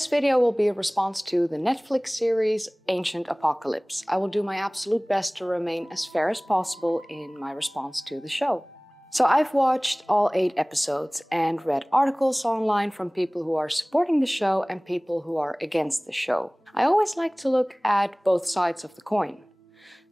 this video will be a response to the Netflix series Ancient Apocalypse. I will do my absolute best to remain as fair as possible in my response to the show. So I've watched all eight episodes and read articles online from people who are supporting the show and people who are against the show. I always like to look at both sides of the coin.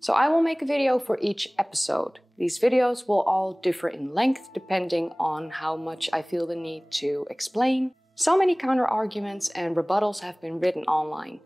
So I will make a video for each episode. These videos will all differ in length depending on how much I feel the need to explain. So many counter arguments and rebuttals have been written online,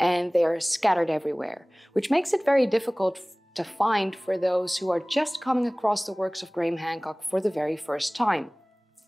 and they are scattered everywhere, which makes it very difficult to find for those who are just coming across the works of Graham Hancock for the very first time.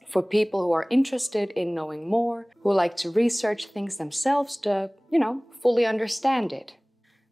For people who are interested in knowing more, who like to research things themselves to, you know, fully understand it.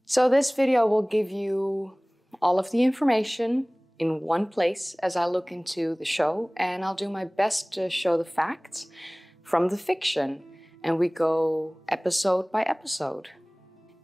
So this video will give you all of the information in one place as I look into the show, and I'll do my best to show the facts from the fiction, and we go episode by episode.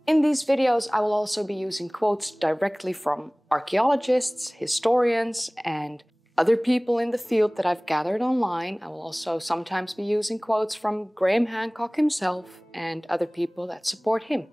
In these videos, I will also be using quotes directly from archaeologists, historians, and other people in the field that I've gathered online. I will also sometimes be using quotes from Graham Hancock himself and other people that support him.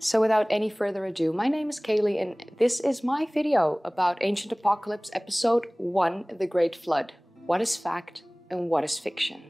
So without any further ado, my name is Kayleigh and this is my video about Ancient Apocalypse Episode 1, The Great Flood. What is fact and what is fiction?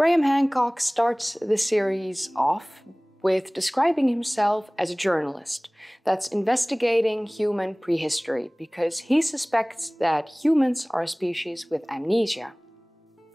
Graham Hancock starts the series off with describing himself as a journalist that's investigating human prehistory because he suspects that humans are a species with amnesia.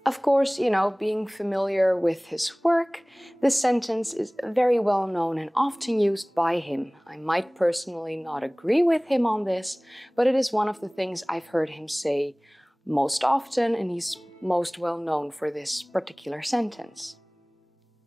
Of course, you know, being familiar with his work, this sentence is very well known and often used by him. I might personally not agree with him on this, but it is one of the things I've heard him say most often, and he's most well known for this particular sentence.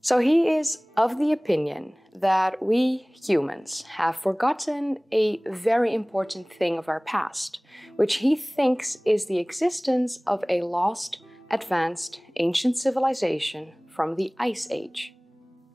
So he is of the opinion that we humans have forgotten a very important thing of our past, which he thinks is the existence of a lost, advanced, ancient civilization from the Ice Age.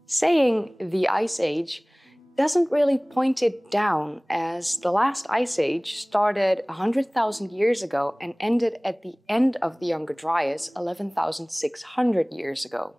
Saying the Ice Age doesn't really point it down, as the last Ice Age started 100,000 years ago and ended at the end of the Younger Dryas 11,600 years ago.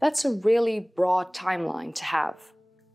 That's a really broad timeline to have.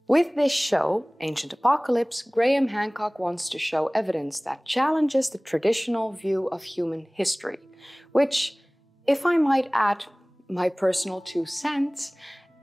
With this show, Ancient Apocalypse, Graham Hancock wants to show evidence that challenges the traditional view of human history, which, if I might add my personal two cents,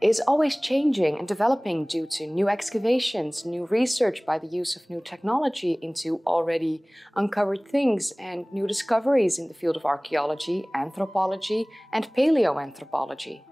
is always changing and developing due to new excavations, new research by the use of new technology into already uncovered things, and new discoveries in the field of archaeology, anthropology, and paleoanthropology.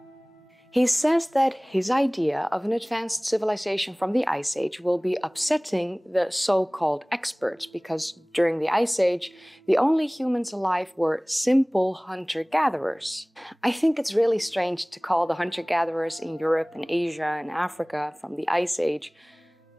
He says that his idea of an advanced civilization from the Ice Age will be upsetting the so-called experts because during the Ice Age, the only humans alive were simple hunter-gatherers. I think it's really strange to call the hunter-gatherers in Europe and Asia and Africa from the Ice Age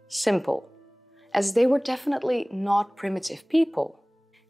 simple, as they were definitely not primitive people.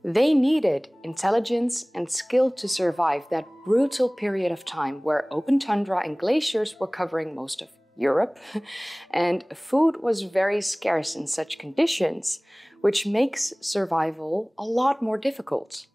They needed intelligence and skill to survive that brutal period of time where open tundra and glaciers were covering most of Europe, and food was very scarce in such conditions, which makes survival a lot more difficult.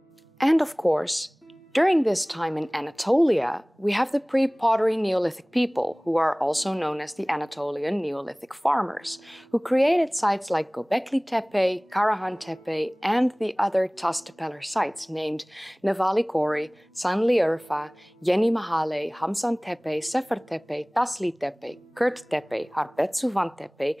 And of course, during this time in Anatolia, we have the pre-pottery Neolithic people, who are also known as the Anatolian Neolithic farmers, who created sites like Göbekli Tepe, Karahan Tepe, and the other Taş Tepeler sites named Nevalı Çori, Sanliurfa, Yeni Mahalle, Hamzan Tepe, Sefer Tepe, Tasli Tepe, Kurt Tepe, Harbetsuvan Tepe,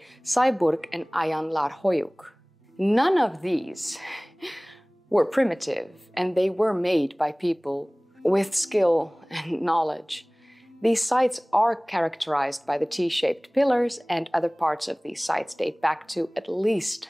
Sayburç, and Ayanlar Höyük. None of these were primitive and they were made by people with skill and knowledge. These sites are characterized by the T-shaped pillars and other parts of these sites date back to at least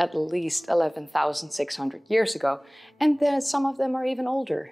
at least 11,600 years ago, and then some of them are even older.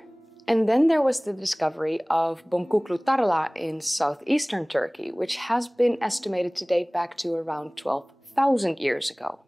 And then there was the discovery of Boncuklu Tarla in southeastern Turkey, which has been estimated to date back to around 12,000 years ago,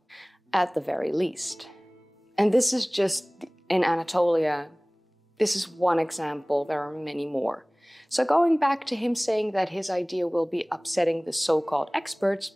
at the very least. And this is just in Anatolia. This is one example, there are many more. So going back to him saying that his idea will be upsetting the so-called experts,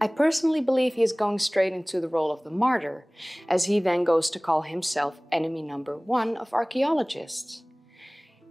I personally believe he is going straight into the role of the martyr, as he then goes to call himself enemy number one of archaeologists.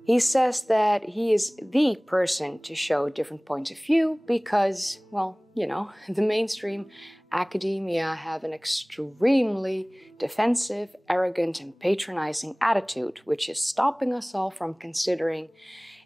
He says that he is the person to show different points of view because, well, you know, the mainstream academia have an extremely defensive, arrogant, and patronizing attitude, which is stopping us all from considering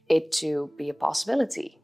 it to be a possibility.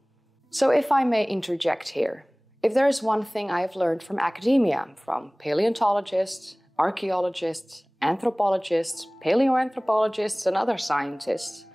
So, if I may interject here, if there is one thing I have learned from academia, from paleontologists, archaeologists, anthropologists, paleoanthropologists, and other scientists,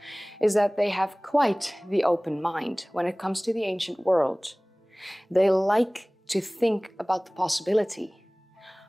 is that they have quite the open mind when it comes to the ancient world. They like to think about the possibility.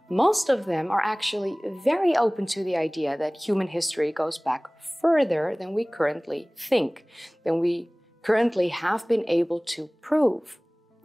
Most of them are actually very open to the idea that human history goes back further than we currently think, than we currently have been able to prove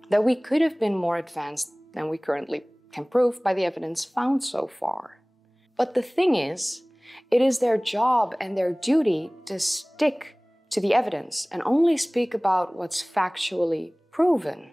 that we could have been more advanced than we currently can prove by the evidence found so far. But the thing is, it is their job and their duty to stick to the evidence and only speak about what's factually proven.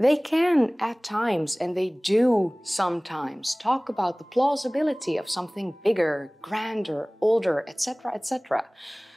They can, at times, and they do sometimes, talk about the plausibility of something bigger, grander, older, etc., etc.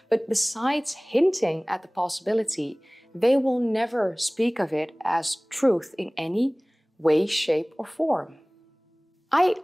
But besides hinting at the possibility, they will never speak of it as truth in any way, shape, or form. I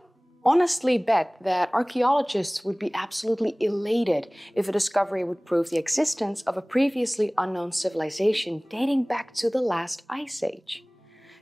honestly bet that archaeologists would be absolutely elated if a discovery would prove the existence of a previously unknown civilization dating back to the last ice age.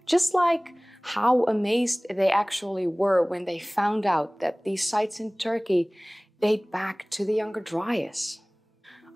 Just like how amazed they actually were when they found out that these sites in Turkey date back to the Younger Dryas.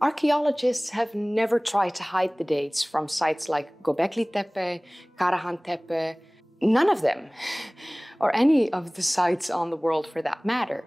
Archaeologists have never tried to hide the dates from sites like Gobekli Tepe, Karahan Tepe, none of them, or any of the sites on the world for that matter.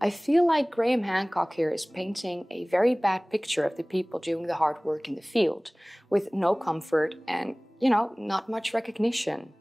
I feel like Graham Hancock here is painting a very bad picture of the people doing the hard work in the field, with no comfort and, you know, not much recognition.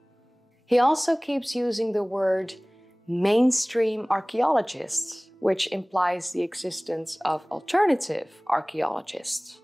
He also keeps using the word mainstream archaeologists which implies the existence of alternative archaeologists.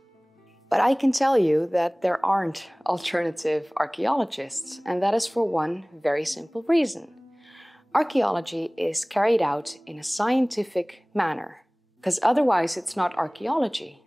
But I can tell you that there aren't alternative archaeologists, and that is for one very simple reason. Archaeology is carried out in a scientific manner, because otherwise it's not archaeology.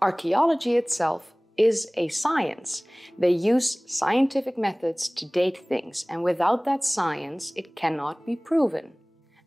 Archaeology itself is a science. They use scientific methods to date things, and without that science, it cannot be proven.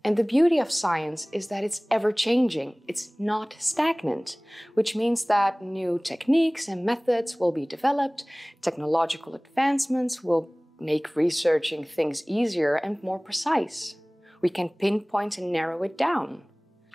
And the beauty of science is that it's ever changing, it's not stagnant, which means that new techniques and methods will be developed, technological advancements will make researching things easier and more precise. We can pinpoint and narrow it down.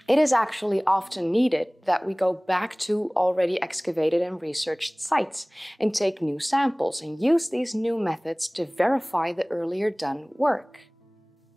It is actually often needed that we go back to already excavated and researched sites and take new samples and use these new methods to verify the earlier done work.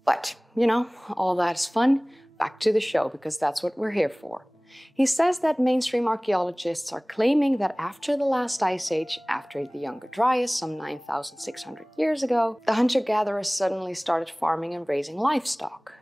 But, you know, all that is fun. Back to the show, because that's what we're here for. He says that mainstream archaeologists are claiming that after the last ice age, after the Younger Dryas, some 9,600 years ago, the hunter gatherers suddenly started farming and raising livestock.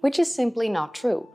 Which is simply not true.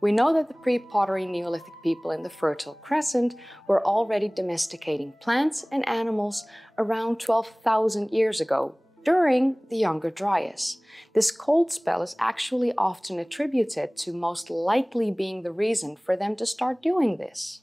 We know that the pre pottery Neolithic people in the Fertile Crescent were already domesticating plants and animals around 12,000 years ago, during the Younger Dryas. This cold spell is actually often attributed to most likely being the reason for them to start doing this.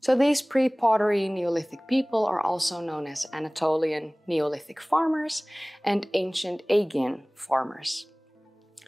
So these pre-pottery Neolithic people are also known as Anatolian Neolithic farmers and ancient Aegean farmers.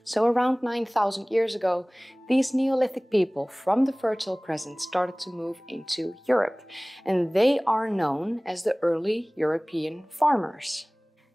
So around 9,000 years ago, these Neolithic people from the Fertile Crescent started to move into Europe, and they are known as the early European farmers.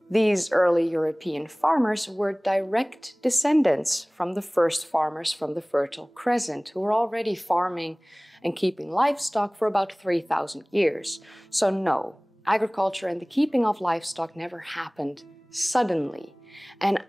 These early European farmers were direct descendants from the first farmers from the Fertile Crescent, who were already farming and keeping livestock for about 3,000 years. So, no, agriculture and the keeping of livestock never happened suddenly. And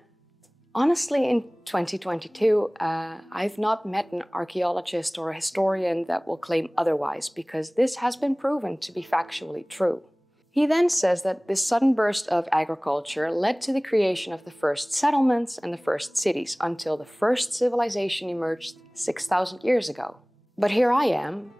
honestly, in 2022, uh, I've not met an archaeologist or a historian that will claim otherwise, because this has been proven to be factually true. He then says that this sudden burst of agriculture led to the creation of the first settlements and the first cities until the first civilization emerged 6,000 years ago. But here I am,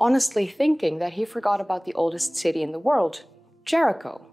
honestly thinking that he forgot about the oldest city in the world, Jericho.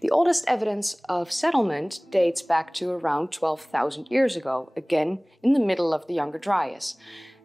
The oldest evidence of settlement dates back to around 12,000 years ago, again in the middle of the Younger Dryas.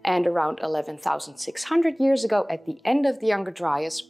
And around 11,600 years ago, at the end of the Younger Dryas,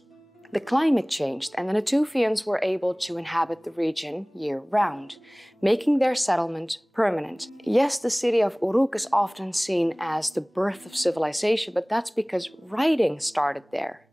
the climate changed and the Natufians were able to inhabit the region year round, making their settlement permanent. Yes, the city of Uruk is often seen as the birth of civilization, but that's because writing started there.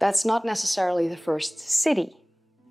That's not necessarily the first city.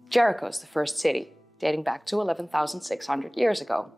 Jericho is the first city, dating back to 11,600 years ago.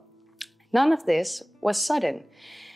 None of this was sudden,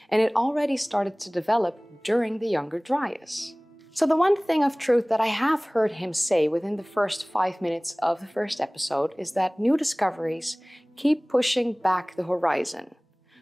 and it already started to develop during the Younger Dryas. So, the one thing of truth that I have heard him say within the first five minutes of the first episode is that new discoveries keep pushing back the horizon,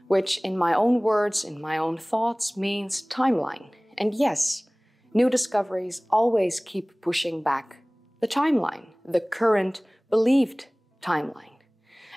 which, in my own words, in my own thoughts, means timeline. And yes, new discoveries always keep pushing back the timeline, the current believed timeline.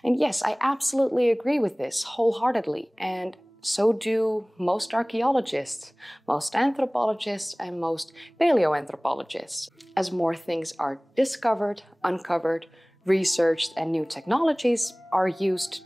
And yes, I absolutely agree with this wholeheartedly. And so do most archaeologists, most anthropologists, and most paleoanthropologists. As more things are discovered, uncovered, researched, and new technologies are used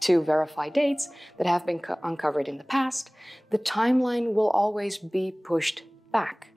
to verify dates that have been uncovered in the past, the timeline will always be pushed back.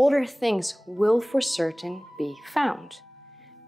Older things will for certain be found.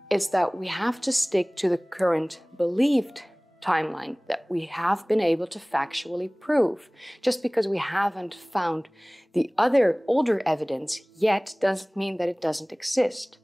It's that we have to stick to the current believed timeline that we have been able to factually prove. Just because we haven't found the other older evidence yet doesn't mean that it doesn't exist.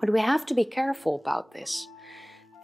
But we have to be careful about this.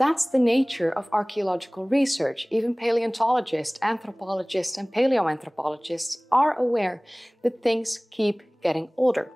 That's the nature of archaeological research. Even paleontologists, anthropologists, and paleoanthropologists are aware that things keep getting older.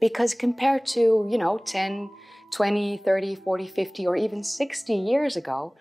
Because compared to, you know, 10, 20, 30, 40, 50, or even 60 years ago,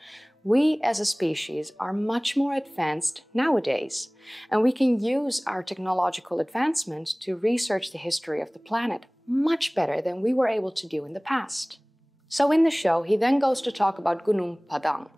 we as a species are much more advanced nowadays, and we can use our technological advancement to research the history of the planet much better than we were able to do in the past. So in the show, he then goes to talk about Gunung Padang,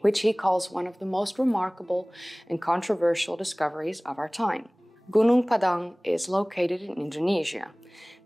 which he calls one of the most remarkable and controversial discoveries of our time. Gunung Padang is located in Indonesia,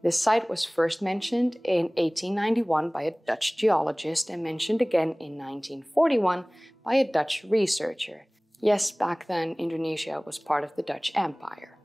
this site was first mentioned in 1891 by a Dutch geologist and mentioned again in 1941 by a Dutch researcher. Yes, back then Indonesia was part of the Dutch Empire.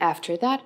After that,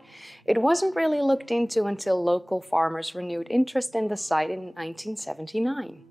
it wasn't really looked into until local farmers renewed interest in the site in 1979.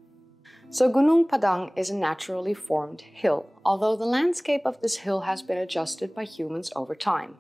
So Gunung Padang is a naturally formed hill, although the landscape of this hill has been adjusted by humans over time.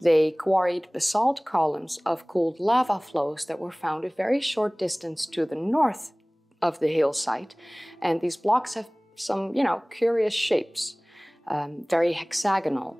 They quarried basalt columns of cooled lava flows that were found a very short distance to the north of the hill site, And these blocks have some, you know, curious shapes, um, very hexagonal.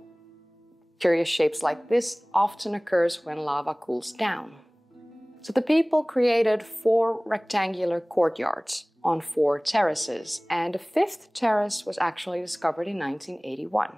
Curious shapes like this often occurs when lava cools down. So the people created four rectangular courtyards on four terraces, and a fifth terrace was actually discovered in 1981.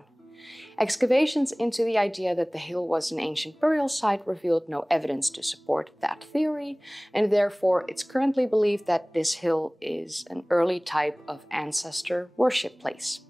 Excavations into the idea that the hill was an ancient burial site revealed no evidence to support that theory, and therefore it's currently believed that this hill is an early type of ancestor worship place.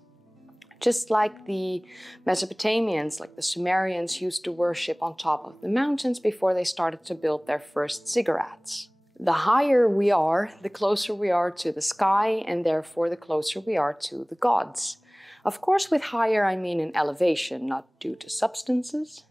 Just like the Mesopotamians, like the Sumerians, used to worship on top of the mountains before they started to build their first ziggurats. The higher we are, the closer we are to the sky, and therefore the closer we are to the gods. Of course, with higher, I mean in elevation, not due to substances.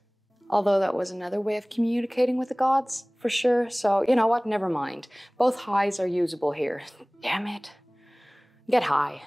Although that was another way of communicating with the gods, for sure. So, you know what? Never mind. Both highs are usable here. Damn it. Get high.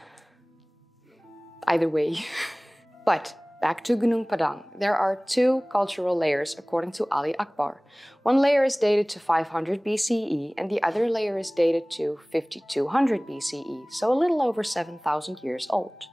Either way. but back to Gunung Padang. There are two cultural layers according to Ali Akbar. One layer is dated to 500 BCE and the other layer is dated to 5200 BCE, so a little over 7,000 years old.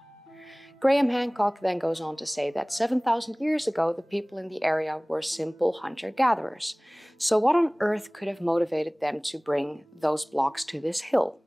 Graham Hancock then goes on to say that 7,000 years ago, the people in the area were simple hunter gatherers. So, what on earth could have motivated them to bring those blocks to this hill?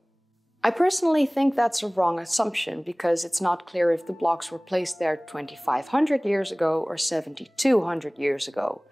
I personally think that's a wrong assumption because it's not clear if the blocks were placed there 2,500 years ago or 7,200 years ago.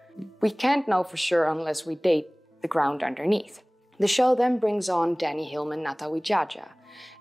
We can't know for sure unless we date the ground underneath. The show then brings on Danny Hilman Natawidjaja,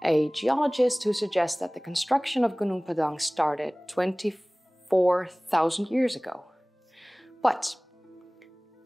a geologist who suggests that the construction of Gunung Padang started 24,000 years ago. But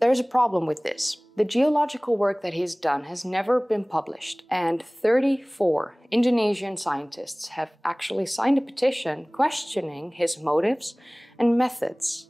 There's a problem with this. The geological work that he's done has never been published, and 34 Indonesian scientists have actually signed a petition questioning his motives and methods.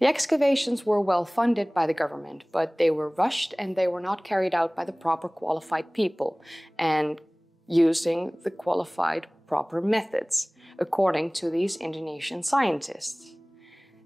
The excavations were well funded by the government, but they were rushed and they were not carried out by the proper qualified people and using the qualified proper methods, according to these Indonesian scientists.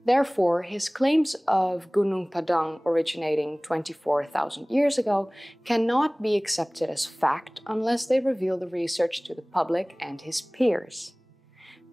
Therefore, his claims of Gunung Padang originating 24,000 years ago cannot be accepted as fact unless they reveal the research to the public and his peers.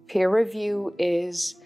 Peer review is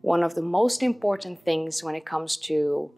one of the most important things when it comes to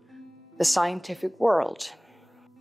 the scientific world.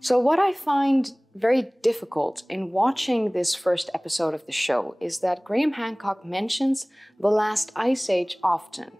So, what I find very difficult in watching this first episode of the show is that Graham Hancock mentions the last ice age often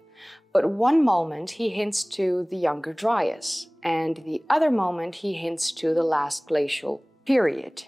but one moment he hints to the Younger Dryas, and the other moment he hints to the last glacial period.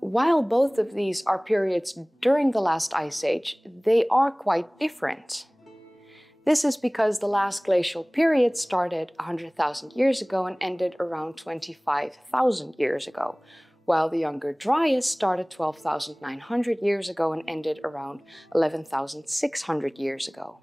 While both of these are periods during the last ice age, they are quite different. This is because the last glacial period started 100,000 years ago and ended around 25,000 years ago, while the Younger Dryas started 12,900 years ago and ended around 11,600 years ago.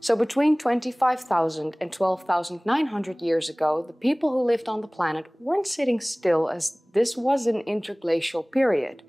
So between 25,000 and 12,900 years ago, the people who lived on the planet weren't sitting still as this was an interglacial period.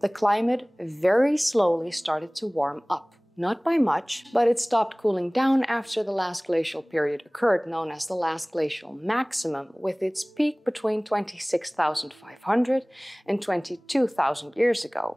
The climate very slowly started to warm up. Not by much, but it stopped cooling down after the last glacial period occurred, known as the last glacial maximum, with its peak between 26,500 and 22,000 years ago.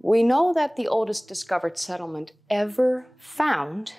We know that the oldest discovered settlement ever found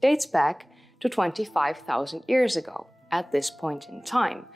dates back to 25,000 years ago at this point in time.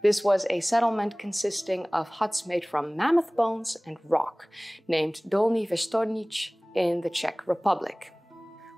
This was a settlement consisting of huts made from mammoth bones and rock, named Dolní Věstonice in the Czech Republic.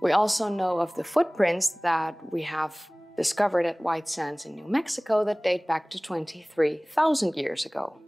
We also know of the footprints that we have discovered at White Sands in New Mexico that date back to 23,000 years ago.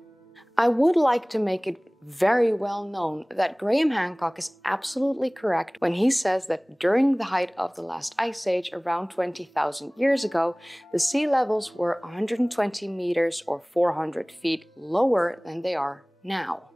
I would like to make it very well known that Graham Hancock is absolutely correct when he says that during the height of the last ice age, around 20,000 years ago, the sea levels were 120 meters or 400 feet lower than they are now.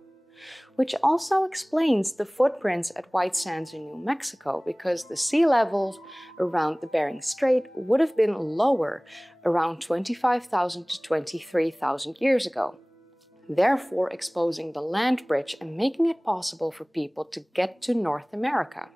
Which also explains the footprints at White Sands in New Mexico, because the sea levels around the Bering Strait would have been lower around 25,000 to 23,000 years ago therefore exposing the land bridge and making it possible for people to get to North America.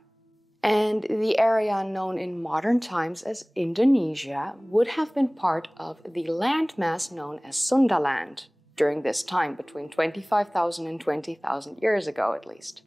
And the area known in modern times as Indonesia would have been part of the landmass known as Sundaland during this time, between 25,000 and 20,000 years ago at least.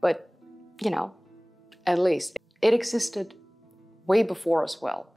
But, you know, at least it existed way before as well.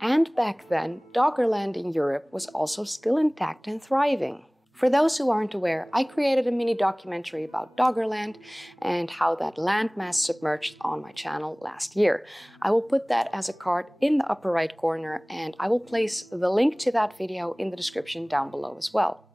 And back then, Doggerland in Europe was also still intact and thriving. For those who aren't aware, I created a mini documentary about Doggerland and how that landmass submerged on my channel last year. I will put that as a card in the upper right corner and I will place the link to that video in the description down below as well.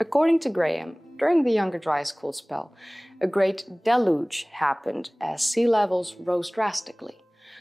According to Graham, during the Younger Dryas cool spell, a great deluge happened as sea levels rose drastically.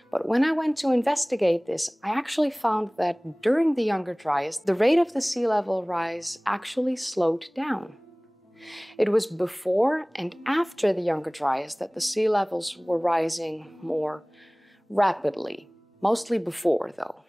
But when I went to investigate this, I actually found that during the Younger Dryas, the rate of the sea level rise actually slowed down. It was before and after the Younger Dryas that the sea levels were rising more rapidly, mostly before though.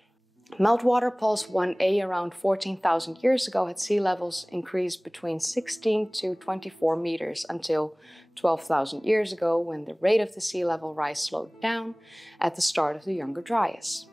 Meltwater Pulse 1a around 14,000 years ago had sea levels increased between 16 to 24 meters until 12,000 years ago when the rate of the sea level rise slowed down at the start of the Younger Dryas.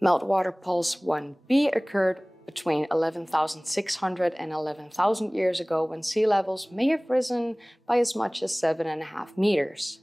Meltwater Pulse 1b occurred between 11,600 and 11,000 years ago when sea levels may have risen by as much as 7.5 meters.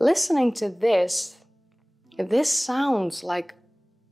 Listening to this, this sounds like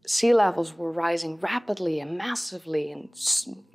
sea levels were rising rapidly and massively and,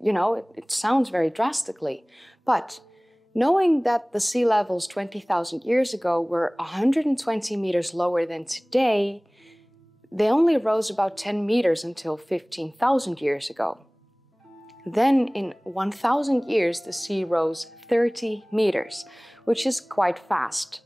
you know, it, it sounds very drastically. But Knowing that the sea levels 20,000 years ago were 120 meters lower than today, they only rose about 10 meters until 15,000 years ago. Then, in 1,000 years, the sea rose 30 meters, which is quite fast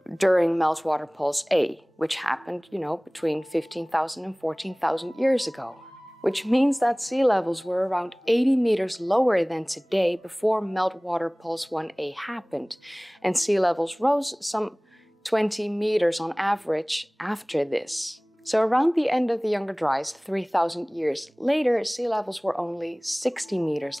during meltwater pulse A, which happened, you know, between 15,000 and 14,000 years ago. which means that sea levels were around 80 meters lower than today before meltwater pulse 1a happened, and sea levels rose some 20 meters on average after this. So around the end of the Younger Dryas, 3,000 years later, sea levels were only 60 meters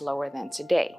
lower than today.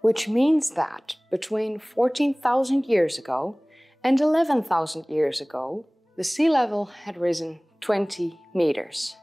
Which means that between 14,000 years ago and 11,000 years ago, the sea level had risen 20 meters.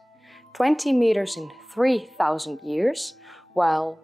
20 meters in 3,000 years, while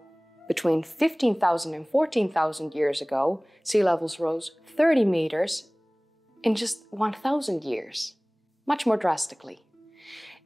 between 15,000 and 14,000 years ago, sea levels rose 30 meters in just 1,000 years, much more drastically.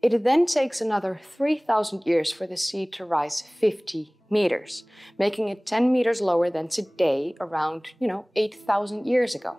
It then takes another 3,000 years for the sea to rise 50 meters, making it 10 meters lower than today, around, you know, 8,000 years ago.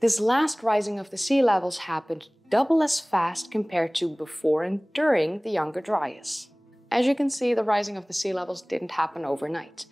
This last rising of the sea levels happened double as fast compared to before and during the Younger Dryas. As you can see, the rising of the sea levels didn't happen overnight.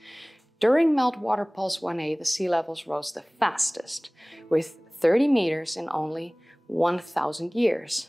During meltwater pulse 1a, the sea levels rose the fastest, with 30 meters in only 1,000 years.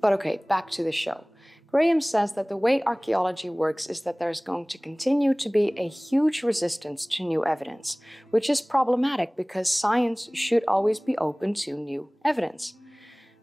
But okay, back to the show. Graham says that the way archaeology works is that there's going to continue to be a huge resistance to new evidence, which is problematic because science should always be open to new evidence.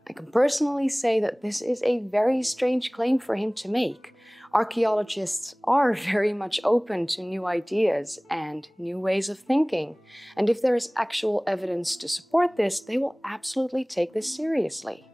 I can personally say that this is a very strange claim for him to make. Archaeologists are very much open to new ideas and new ways of thinking. And if there is actual evidence to support this, they will absolutely take this seriously.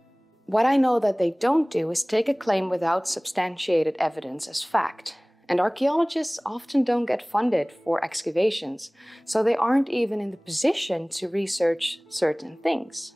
What I know that they don't do is take a claim without substantiated evidence as fact. And archaeologists often don't get funded for excavations, so they aren't even in the position to research certain things.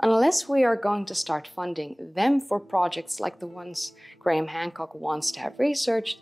Unless we are going to start funding them for projects like the ones Graham Hancock wants to have researched,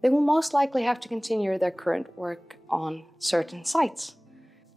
they will most likely have to continue their current work on certain sites.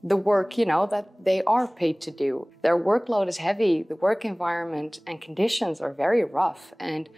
The work, you know, that they are paid to do. Their workload is heavy, the work environment and conditions are very rough, and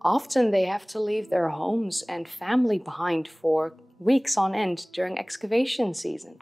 often they have to leave their homes and family behind for weeks on end during excavation season.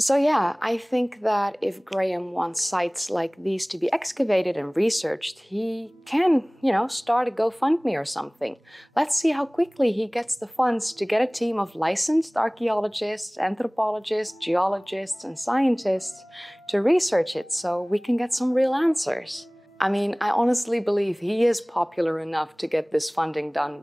So yeah, I think that if Graham wants sites like these to be excavated and researched, he can, you know, start a GoFundMe or something. Let's see how quickly he gets the funds to get a team of licensed archaeologists, anthropologists, geologists, and scientists to research it so we can get some real answers. I mean, I honestly believe he is popular enough to get this funding done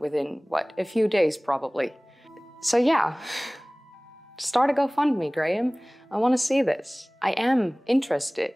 within, what, a few days probably. So yeah, start a GoFundMe, Graham. I want to see this. I am interested.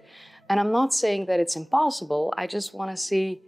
And I'm not saying that it's impossible, I just want to see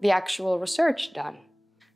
the actual research done.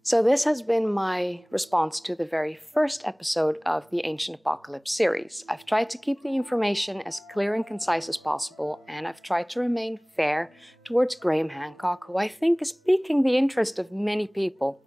So, this has been my response to the very first episode of the Ancient Apocalypse series. I've tried to keep the information as clear and concise as possible, and I've tried to remain fair towards Graham Hancock, who I think is piquing the interest of many people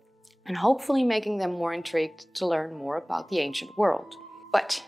and hopefully making them more intrigued to learn more about the ancient world. But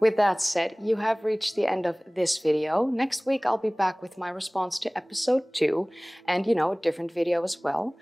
with that said, you have reached the end of this video. Next week, I'll be back with my response to episode 2 and, you know, a different video as well.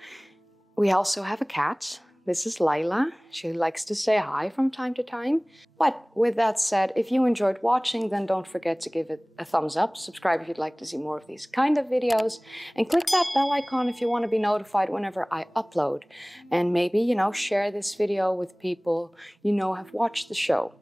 We also have a cat. This is Lila. She likes to say hi from time to time. But with that said, if you enjoyed watching, then don't forget to give it a thumbs up, subscribe if you'd like to see more of these kind of videos, and click that bell icon if you want to be notified whenever I upload. And maybe, you know, share this video with people you know have watched the show.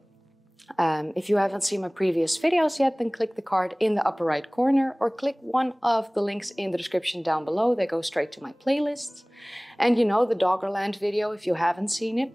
Um, if you haven't seen my previous videos yet, then click the card in the upper right corner or click one of the links in the description down below. They go straight to my playlists. And you know the Doggerland video if you haven't seen it.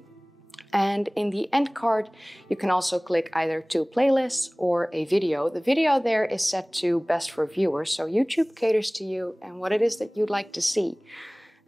And in the end card, you can also click either to playlists or a video. The video there is set to best for viewers, so YouTube caters to you and what it is that you'd like to see.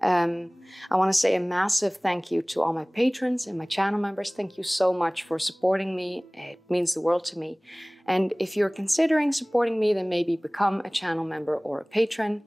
Um, I want to say a massive thank you to all my patrons and my channel members. Thank you so much for supporting me. It means the world to me. And if you're considering supporting me, then maybe become a channel member or a patron.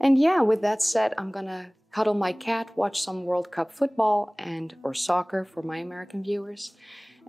And yeah, with that said, I'm gonna cuddle my cat, watch some World Cup football and or soccer for my American viewers.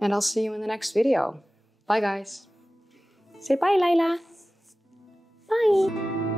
And I'll see you in the next video. Bye guys. Say bye, Lila. Bye.